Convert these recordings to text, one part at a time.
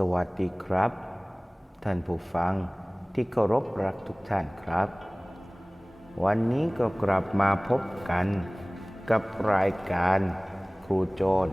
สวัสดีครับ ท่านผู้ฟังที่เคารพรักทุกท่านครับ วันนี้ก็กลับมาพบกันกับรายการครูโจร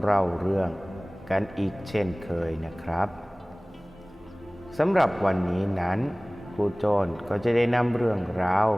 เล่าเรื่องกันอีกเช่นเคยนะครับสำหรับวันนี้นั้นครูโจรก็จะได้นำเรื่องราว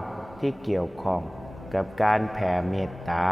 ที่เกี่ยวข้องกับการแผ่เมตตา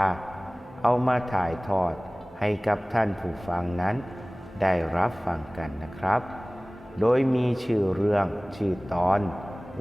เอามาถ่ายทอดให้กับท่านผู้ฟังนั้น ได้รับฟังกันนะครับ โดยมีชื่อเรื่องชื่อตอน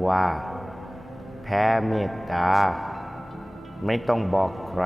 ว่าแผ่เมตตา ไม่ต้องบอกใคร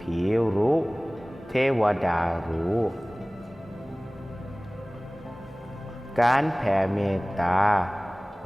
ผีรู้ เทวดารู้ การแผ่เมตตา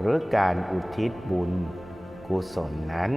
หรือการอุทิศบุญ กุศลนั้น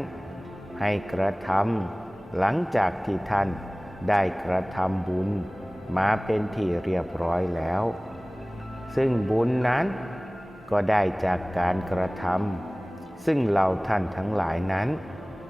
ให้กระทำหลังจากที่ท่านได้กระทำบุญ มาเป็นที่เรียบร้อยแล้ว ซึ่งบุญนั้นก็ได้จากการกระทำซึ่งเราท่านทั้งหลายนั้น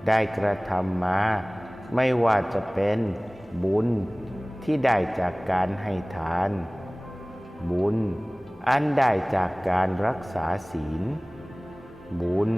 ได้กระทำมา ไม่ว่าจะเป็นบุญที่ได้จากการให้ทาน บุญอันได้จากการรักษาศีล บุญ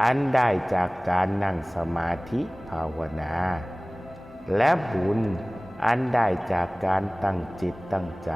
อันได้จากการนั่งสมาธิภาวนา และบุญ อันได้จากการตั้งจิตตั้งใจ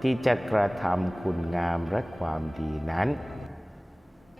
ที่จะกระทำคุณงามและความดีนั้น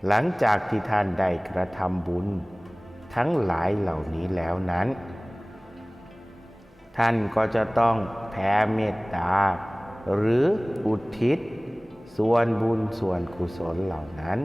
หลังจากที่ท่านได้กระทำบุญ ทั้งหลายเหล่านี้แล้วนั้น ท่านก็จะต้องแผ่เมตตา หรืออุทิศ ส่วนบุญส่วนกุศลเหล่านั้น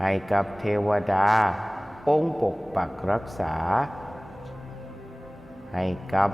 ให้กับเทวดาองค์ปกปักรักษาให้กับ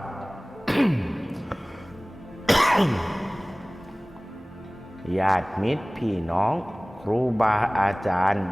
ญาติมิตรพี่น้อง ครูบาอาจารย์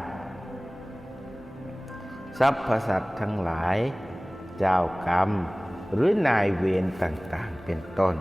สรรพสัตว์ทั้งหลาย เจ้ากรรม หรือนายเวรต่างๆเป็นต้น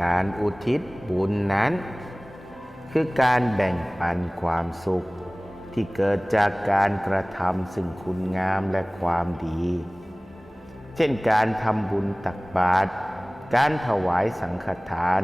การอุทิศบุญนั้น คือการแบ่งปันความสุขที่เกิดจากการกระทำซึ่งคุณงามและความดี เช่นการทำบุญตักบาตร การถวายสังฆทาน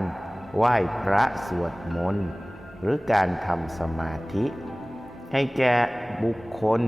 ไหว้พระสวดมนต์ หรือการทำสมาธิ ให้แก่บุคคล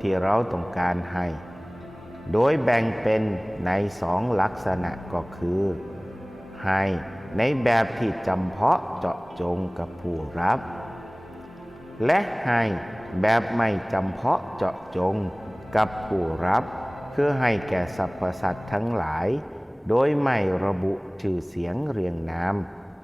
ที่เราต้องการให้ โดยแบ่งเป็นในสองลักษณะก็คือ ให้ในแบบที่จำเพาะเจาะจงกับผู้รับ และให้แบบไม่จำเพาะเจาะจงกับผู้รับ เพื่อให้แก่สรรพสัตว์ทั้งหลาย โดยไม่ระบุชื่อเสียงเรียงนาม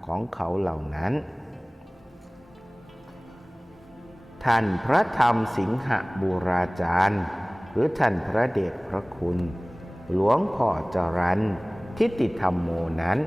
ของเขาเหล่านั้น ท่านพระธรรมสิงหบูราจารย์ หรือท่านพระเดชพระคุณ หลวงพ่อจรันทิติธรรมโมนั้น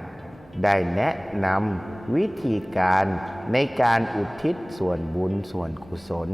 ได้แนะนำวิธีการในการอุทิศส่วนบุญส่วนกุศล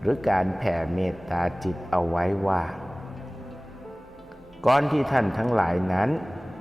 หรือการแผ่เมตตาจิตเอาไว้ว่า ก่อนที่ท่านทั้งหลายนั้น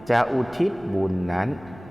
จะอุทิศบุญนั้น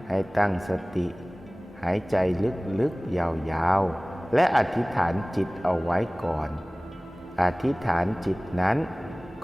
ให้ตั้งสติ หายใจลึกๆยาวๆ และอธิษฐานจิตเอาไว้ก่อน อธิษฐานจิตนั้น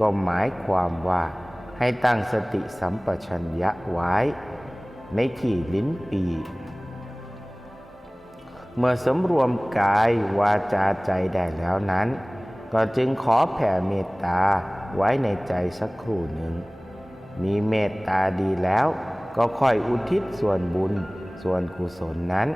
ก็หมายความว่าให้ตั้งสติสัมปชัญญะไว้ ในที่ลิ้นปีเมื่อสำรวมกายวาจาใจได้แล้วนั้น ก็จึงขอแผ่เมตตา ไว้ในใจสักครู่หนึ่ง มีเมตตาดีแล้วก็ค่อยอุทิศส่วนบุญส่วนกุศลนั้น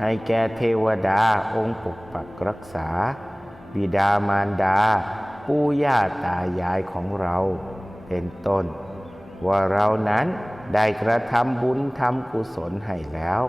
ให้แก่เทวดาองค์ปกปักรักษา บิดามารดา ปู่ย่าตายายของเราเป็นต้น ว่าเรานั้นได้กระทำบุญทำกุศลให้แล้ว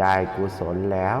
ได้กุศลแล้ว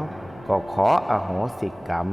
ก็ขออโหสิกรรม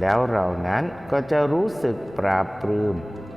แล้วเรานั้นก็จะรู้สึกปราบปรื้ม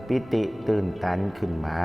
ปิติตื่นตันขึ้นมา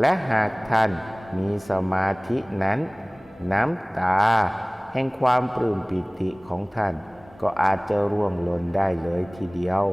และหากท่านมีสมาธินั้น น้ำตาแห่งความปลื้มปิติของท่านก็อาจจะร่วงหล่นได้เลยทีเดียว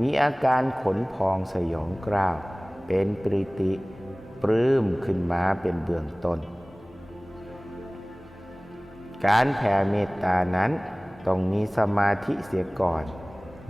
มีอาการขนพองสยองกล้าว เป็นปริติปลื้มขึ้นมาเป็นเบื้องต้น การแผ่เมตตานั้น ต้องมีสมาธิเสียก่อน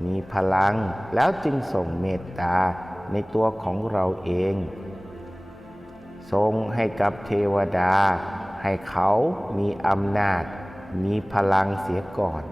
มีพลังแล้วจึงส่งเมตตาในตัวของเราเอง ทรงให้กับเทวดา ให้เขามีอำนาจ มีพลังเสียก่อน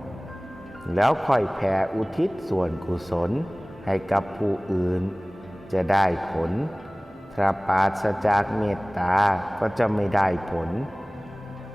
แล้วค่อยแผ่อุทิศส่วนกุศลให้กับผู้อื่น จะได้ผล ถ้าปราศจากเมตตาก็จะไม่ได้ผล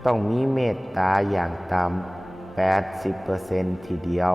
ต้องมีเมตตาอย่างต่ำ 80%ทีเดียว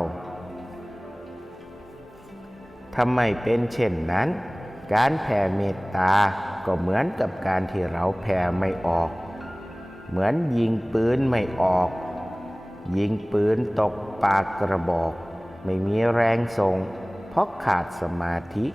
ทำไมเป็นเช่นนั้น การแผ่เมตตาก็เหมือนกับการที่เราแผ่ไม่ออก เหมือนยิงปืนไม่ออก ยิงปืนตกปากกระบอก ไม่มีแรงส่งเพราะขาดสมาธิ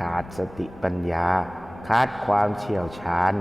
ขาดสติปัญญา ขาดความเชี่ยวชาญ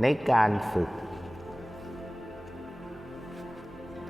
ในการฝึก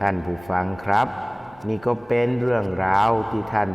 ท่านผู้ฟังครับ นี่ก็เป็นเรื่องราวที่ท่าน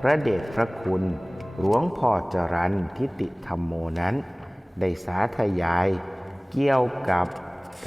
พระเดชพระคุณ หลวงพ่อจรันทิติธรรมโมนั้น ได้สาธยายเกี่ยวกับ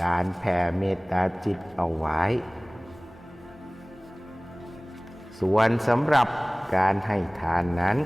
การแผ่เมตตาจิตเอาไว้ ส่วนสำหรับการให้ทานนั้น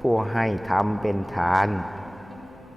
ผู้ให้ทำเป็นทาน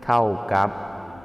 เท่ากับ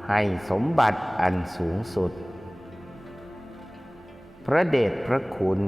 ให้สมบัติอันสูงสุด ระเดชพระคุณ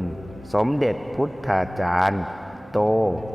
สมเด็จพุทธาจารย์ โต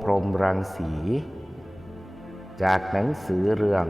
พรหมรังสี จากหนังสือเรื่อง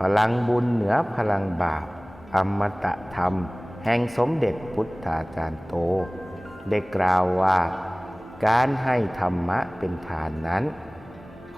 พลังบุญเหนือพลังบาป อมตะธรรม แห่งสมเด็จพุทธาจารย์โต ได้กล่าวว่า การให้ธรรมะเป็นทานนั้น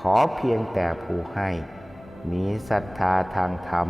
ขอเพียงแต่ผู้ให้ มีศรัทธาทางธรรม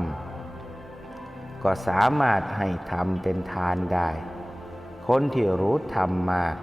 ก็สามารถให้ธรรมเป็นทานได้ คนที่รู้ธรรมมาก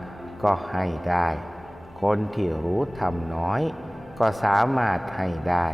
ก็ให้ได้ คนที่รู้ธรรมน้อย ก็สามารถให้ได้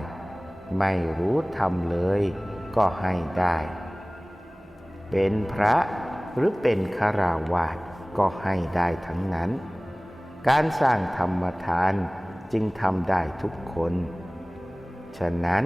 ไม่รู้ธรรมเลยก็ให้ได้ เป็นพระหรือเป็นคาราวาสก็ให้ได้ทั้งนั้น การสร้างธรรมทานจึงทำได้ทุกคน ฉะนั้น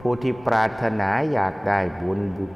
ผู้ที่ปรารถนาอยากได้บุญบุ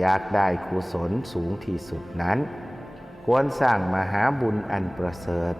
อยากได้กุศลสูงที่สุดนั้น ควรสร้างมหาบุญอันประเสริฐ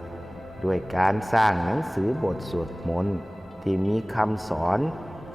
ด้วยการสร้างหนังสือบทสวดมนต์ที่มีคำสอน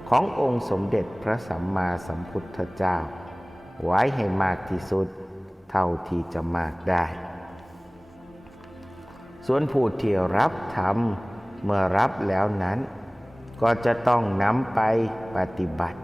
ขององค์สมเด็จพระสัมมาสัมพุทธเจ้า ไว้ให้มากที่สุดเท่าที่จะมากได้ ส่วนผู้ที่รับธรรมเมื่อรับแล้วนั้น ก็จะต้องนำไปปฏิบัติ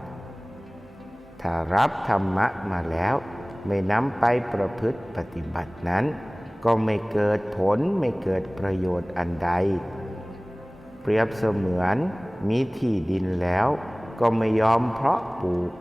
ถ้ารับธรรมะมาแล้ว ไม่นำไปประพฤติปฏิบัตินั้น ก็ไม่เกิดผลไม่เกิดประโยชน์อันใด เปรียบเสมือนมีที่ดินแล้ว ก็ไม่ยอมเพาะปลูก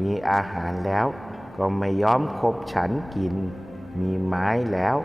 มีอาหารแล้ว ก็ไม่ยอมคบฉันกิน มีไม้แล้ว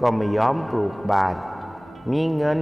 ก็ไม่ยอมปลูกบ้าน มีเงิน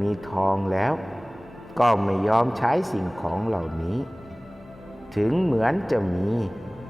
มีทองแล้ว ก็ไม่ยอมใช้สิ่งของเหล่านี้ ถึงเหมือนจะมี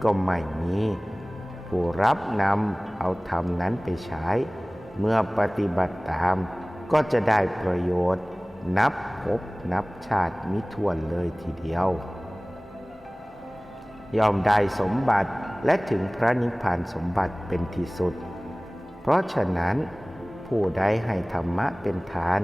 ก็ไม่มี ผู้รับนำเอาธรรมนั้นไปใช้ เมื่อปฏิบัติตามก็จะได้ประโยชน์ นับพบนับชาติมิทวนเลยทีเดียวยอมได้สมบัติและถึงพระนิพพานสมบัติเป็นที่สุด เพราะฉะนั้นผู้ใดให้ธรรมะเป็นทาน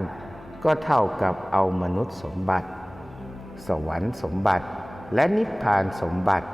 ก็เท่ากับเอามนุษย์สมบัติ สวรรค์สมบัติและนิพพานสมบัติ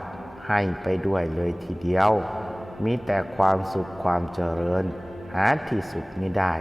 ให้ไปด้วยเลยทีเดียว มีแต่ความสุขความเจริญ หาที่สุดไม่ได้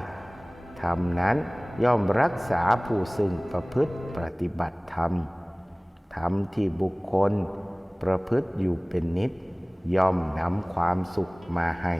ธรรมนั้นย่อมรักษาผู้ซึ่งประพฤติปฏิบัติธรรม ธรรมที่บุคคลประพฤติอยู่เป็นนิด ย่อมนำความสุขมาให้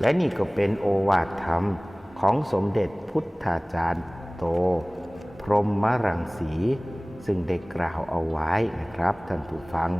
และนี่ก็เป็นโอวาทธรรมของสมเด็จพุทธาจารย์โต พรหมรังสี ซึ่งได้กล่าวเอาไว้นะครับท่านผู้ฟัง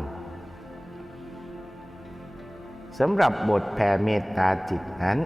สำหรับบทแผ่เมตตาจิตนั้น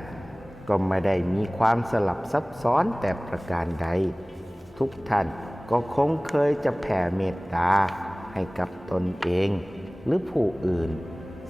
ก็ไม่ได้มีความสลับซับซ้อนแต่ประการใด ทุกท่านก็คงเคยจะแผ่เมตตาให้กับตนเองหรือผู้อื่น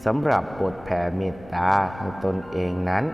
สำหรับบทแผ่เมตตาให้ตนเองนั้น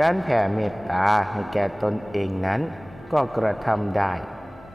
การแผ่เมตตาให้แก่ตนเองนั้น ก็กระทำได้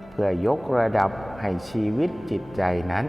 เพื่อยกระดับให้ชีวิตจิตใจนั้น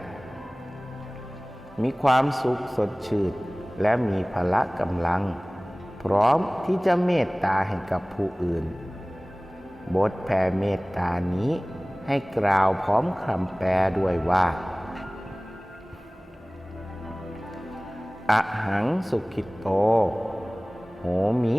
มีความสุขสดชื่น และมีพละกำลัง พร้อมที่จะเมตตาให้กับผู้อื่น บทแผ่เมตตานี้ให้กล่าวพร้อมคำแปลด้วยว่าอะหังสุขิโต โหมิ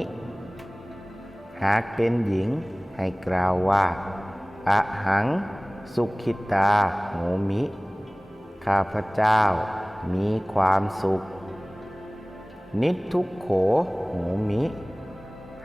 หากเป็นหญิงให้กล่าวว่าอะหังสุขิตาโหมิ ข้าพเจ้ามีความสุข นิทุกโขโหมิ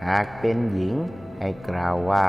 หากเป็นหญิงให้กล่าวว่า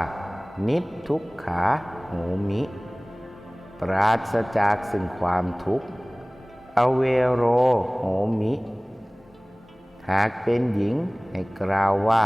นิทุกขาโหมิ ปราศจากซึ่งความทุกข์ อเวโรโหมิ หากเป็นหญิงให้กล่าวว่า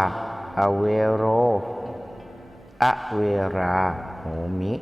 อเวโร อเวราโหมิ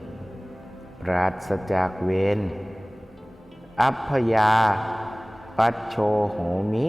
ปราศจากเวร อัพยา ปัจโชโหมิ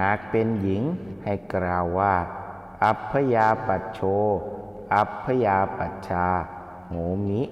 หากเป็นหญิงให้กล่าวว่า อัพยาปัจโช อัพยาปัจชาโหมิ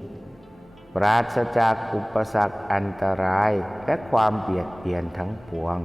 ปราศจากอุปสรรคอันตรายและความเบียดเบียนทั้งปวง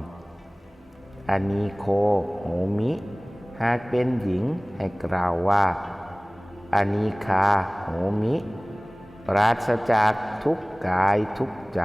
อานีโคโหมิ หากเป็นหญิงให้กล่าวว่าอานีคาโหมิ ปราศจากทุกกายทุกใจ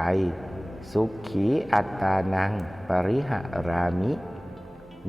สุขีอัตตานัง ปริหารามิ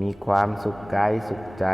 มีความสุขกายสุขใจ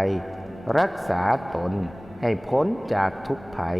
รักษาตนให้พ้นจากทุกภัย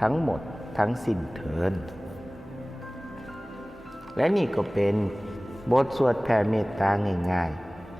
ทั้งหมดทั้งสิ้นเถิน และนี่ก็เป็นบทสวดแผ่เมตตาง่าย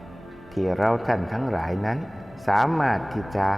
ๆ ที่เราท่านทั้งหลายนั้น สามารถที่จะ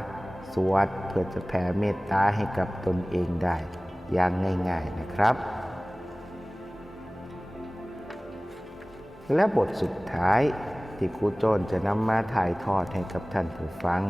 สวดเพื่อจะแผ่เมตตาให้กับตนเองได้ อย่างง่ายๆนะครับ และบทสุดท้าย ที่ครูโจนจะนำมาถ่ายทอดให้กับท่านผู้ฟัง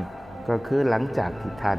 ก็คือหลังจากที่ท่าน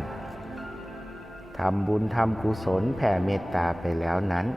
ทำบุญทำกุศลแผ่เมตตาไปแล้วนั้น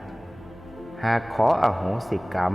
หากขออโหสิกรรม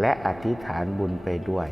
และอธิษฐานบุญไปด้วย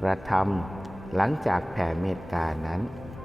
กระทำหลังจากแผ่เมตตานั้น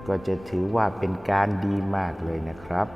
ก็จะถือว่าเป็นการดีมากเลยนะครับ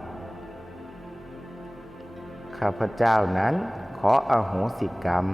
ข้าพเจ้านั้นขออโหสิกรรม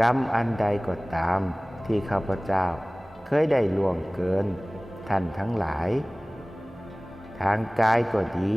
กรรมอันใดก็ตาม ที่ข้าพเจ้าเคยได้ล่วงเกิน ท่านทั้งหลาย ทางกายก็ดี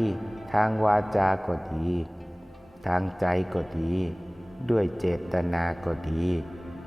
ทางวาจาก็ดี ทางใจก็ดี ด้วยเจตนาก็ดี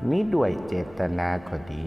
มิด้วยเจตนาก็ดี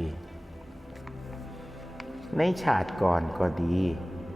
ในชาติก่อนก็ดี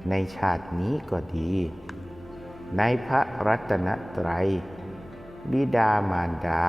ในชาตินี้ก็ดี ในพระรัตนตรัย บิดามารดา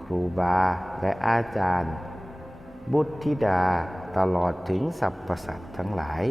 ครูบาและอาจารย์ บุตรธิดาตลอดถึงสรรพสัตว์ทั้งหลาย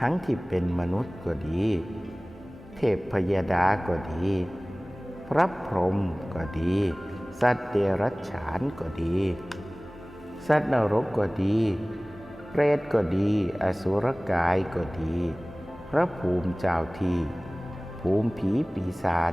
ทั้งที่เป็นมนุษย์ก็ดี เทพพยดาก็ดี พระพรหมก็ดี สัตว์เดรัจฉานก็ดี สัตว์นรกก็ดีเปรตก็ดี อสุรกายก็ดี พระภูมิเจ้าที่ ภูมิผีปีศาจ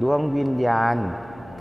ดวงวิญญาณ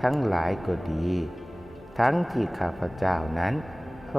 ทั้งหลายก็ดี ทั้งที่ข้าพเจ้านั้น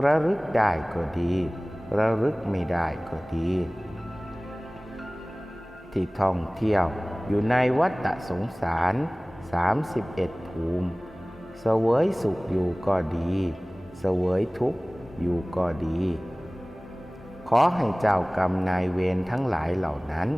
ระลึกได้ก็ดี ระลึกไม่ได้ก็ดี ที่ท่องเที่ยวอยู่ในวัฏสงสาร 31 ภูมิ เสวยสุขอยู่ก็ดี เสวยทุกข์อยู่ก็ดี ขอให้เจ้ากรรมนายเวรทั้งหลายเหล่านั้น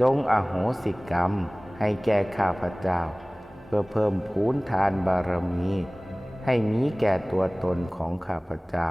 จงอโหสิกรรมให้แก่ข้าพเจ้า เพื่อเพิ่มพูนทานบารมี ให้มีแก่ตัวตนของข้าพเจ้า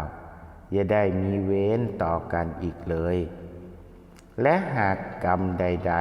อย่าได้มีเวรต่อกันอีกเลย และหากกรรมใด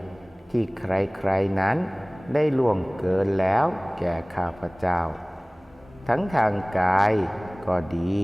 ๆ ที่ใครๆนั้นได้ล่วงเกินแล้วแก่ข้าพเจ้า ทั้งทางกายก็ดี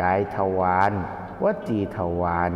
กายทวารวจีทวาร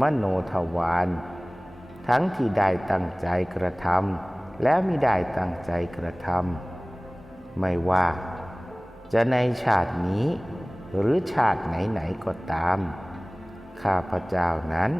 มโนทวารทั้งที่ได้ตั้งใจกระทำและไม่ได้ตั้งใจกระทำไม่ว่า จะในชาตินี้หรือชาติไหนๆก็ตาม ข้าพเจ้านั้น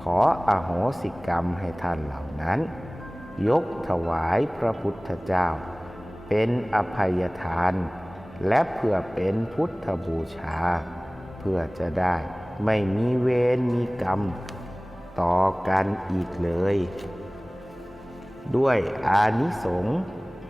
ขออโหสิกรรมให้ท่านเหล่านั้น ยกถวายพระพุทธเจ้า เป็นอภัยทาน และเพื่อเป็นพุทธบูชา เพื่อจะได้ไม่มีเวรมีกรรม ต่อกันอีกเลย ด้วยอานิสงส์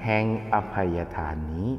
แห่งอภัยทานนี้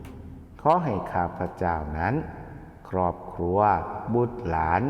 ขอให้ข้าพเจ้านั้น ครอบครัว บุตรหลาน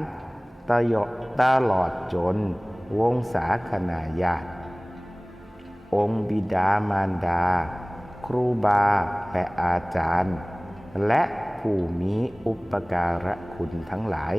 ตยตลอดจน วงศาคณาญาติ องค์บิดามารดา ครูบาและอาจารย์ และผู้มีอุปการะคุณทั้งหลาย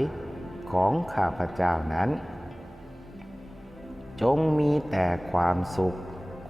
ของข้าพเจ้านั้น จงมีแต่ความสุข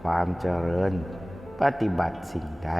ความเจริญ ปฏิบัติสิ่งใด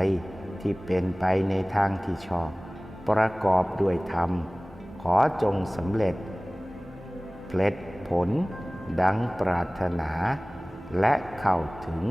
ที่เป็นไปในทางที่ชอบ ประกอบด้วยธรรม ขอจงสำเร็จเพล็ดผล ดังปรารถนา และเข้าถึง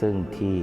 ซึ่งที่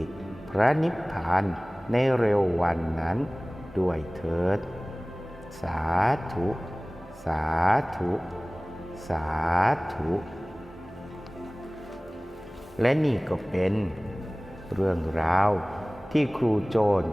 พระนิพพานในเร็ววันนั้นด้วยเถิด สาธุ สาธุ สาธุ และนี่ก็เป็นเรื่องราว ที่ครูโจร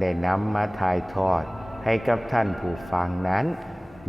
ได้นำมาถ่ายทอดให้กับท่านผู้ฟังนั้น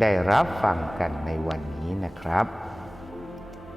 ได้รับฟังกันในวันนี้นะครับ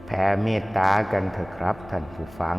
แผ่เมตตากันเถอะครับท่านผู้ฟัง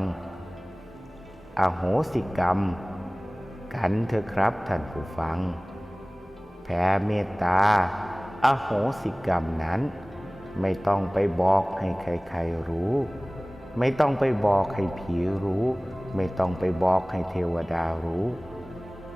อโหสิกรรม กันเถอะครับท่านผู้ฟัง แผ่เมตตา อโหสิกรรมนั้น ไม่ต้องไปบอกให้ใครๆรู้ ไม่ต้องไปบอกให้ผีรู้ ไม่ต้องไปบอกให้เทวดารู้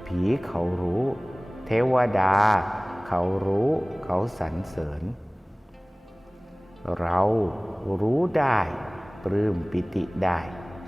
ผีเขารู้ เทวดา เขารู้ เขาสรรเสริญ เรารู้ได้ปลื้มปิติได้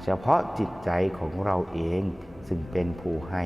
เฉพาะจิตใจของเราเองซึ่งเป็นผู้ให้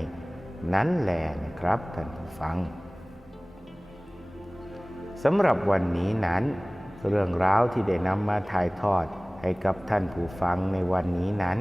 นั้นแหละนะครับท่านผู้ฟังสำหรับวันนี้นั้น เรื่องราวที่ได้นำมาถ่ายทอดให้กับท่านผู้ฟังในวันนี้นั้น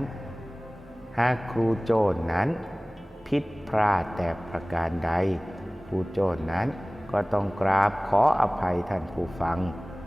หากครูโจรนั้น ผิดพลาดแต่ประการใด ครูโจรนั้นก็ต้องกราบขออภัยท่านผู้ฟัง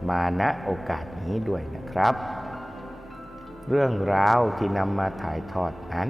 มาณโอกาสนี้ด้วยนะครับ เรื่องราวที่นำมาถ่ายทอดนั้น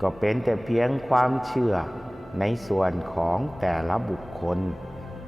ก็เป็นแต่เพียงความเชื่อในส่วนของแต่ละบุคคล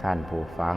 ท่านผู้ฟัง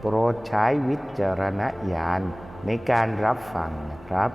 โปรดใช้วิจารณญาณในการรับฟังนะครับ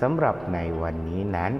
สำหรับในวันนี้นั้น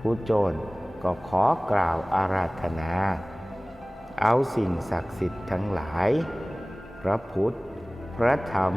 ผู้โจรก็ขอกล่าวอาราธนา เอาสิ่งศักดิ์สิทธิ์ทั้งหลาย พระพุทธ พระธรรม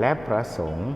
และพระสงฆ์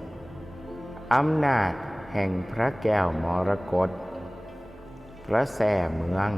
อำนาจแห่งพระแก้วมรกตพระแส่เมือง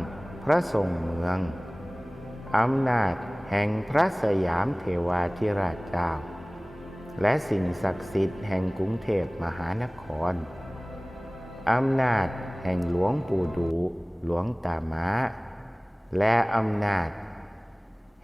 พระทรงเมืองอำนาจแห่งพระสยามเทวาธิราชเจ้า และสิ่งศักดิ์สิทธิ์แห่งกรุงเทพมหานครอำนาจ แห่งหลวงปู่ดูหลวงตามาและอำนาจ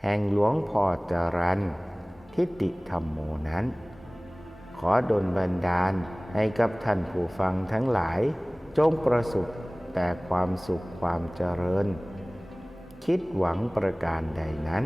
แห่งหลวงพ่อจรันทิติธรรมโมนั้น ขอดลบันดาลให้กับท่านผู้ฟังทั้งหลายจงประสบแต่ความสุขความเจริญ คิดหวังประการใดนั้น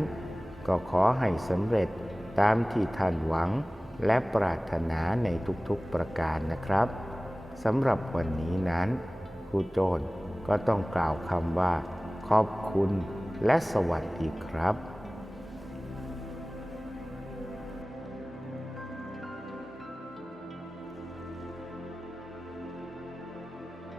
ก็ขอให้สำเร็จตามที่ท่านหวังและปรารถนาในทุกๆประการนะครับสำหรับวันนี้นั้น ครูโจนก็ต้องกล่าวคำว่า ขอบคุณและสวัสดีครับ